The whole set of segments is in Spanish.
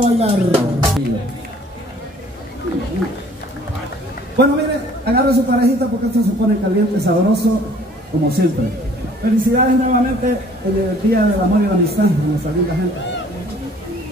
bailar. Bueno, mire, agarre su parejita porque esto se pone caliente, sabroso, como siempre. Felicidades nuevamente en el Día del Amor y la Amistad, nuestra linda gente.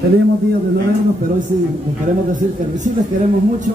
Teníamos días de no vernos, pero hoy sí les queremos decir que sí les queremos mucho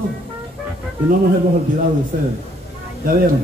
y no nos hemos olvidado de ustedes. ¿Ya vieron?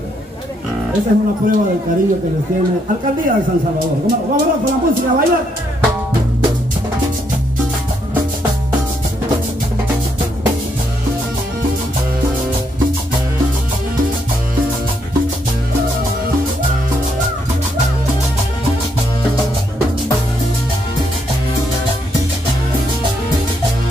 Esa es una prueba del cariño que les tiene Alcaldía de San Salvador. Vámonos con la música bailar.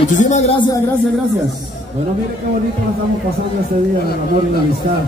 Muchísimas gracias, gracias, gracias. Bueno, mire qué bonito lo estamos pasando este día del amor y la amistad.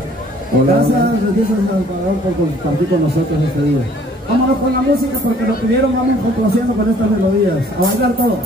Hola, gracias, al Salvador por compartir con nosotros este día. Vámonos con la música porque lo pidieron, vamos complaciendo con estas melodías. A bailar todo.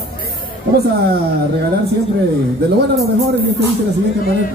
Vamos a regalar siempre de lo bueno a lo mejor y esto dice de la siguiente manera,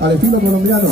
al estilo colombiano.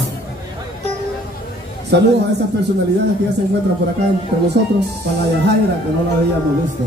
Saludos a esas personalidades que ya se encuentran por acá entre nosotros. Para la Yajaira, que no la habíamos visto.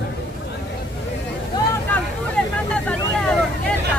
Todo Cancún les manda saludos a la orquesta.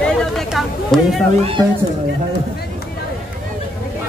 De los de Cancún. Hoy está bien pecho.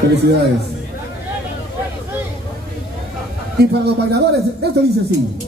Felicidades. Y para los bailadores, esto dice así.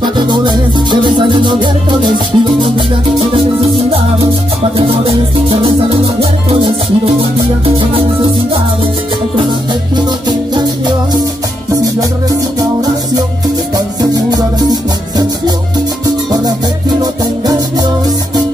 Pateadores, deben salir los miércoles Y no comida, no que no Pateadores, deben salir los miércoles Y no comida, no las necesidades. El corazón no te engañó Y si yo agradezco la oración Están segura de su concepción. Por la fe que no te engañó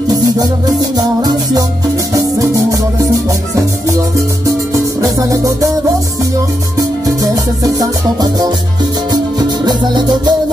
Y si yo agradezco la oración Están seguro de su concepción. Rezale con devoción Que ese es el santo patrón. Rezale con devoción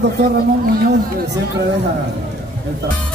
doctor Ramón Muñoz, que siempre deja el trabajo.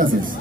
Gracias.